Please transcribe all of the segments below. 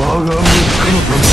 我が息子のため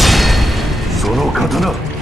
その刀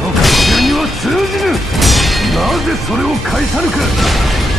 の学習には通じぬ。なぜそれを返さぬか。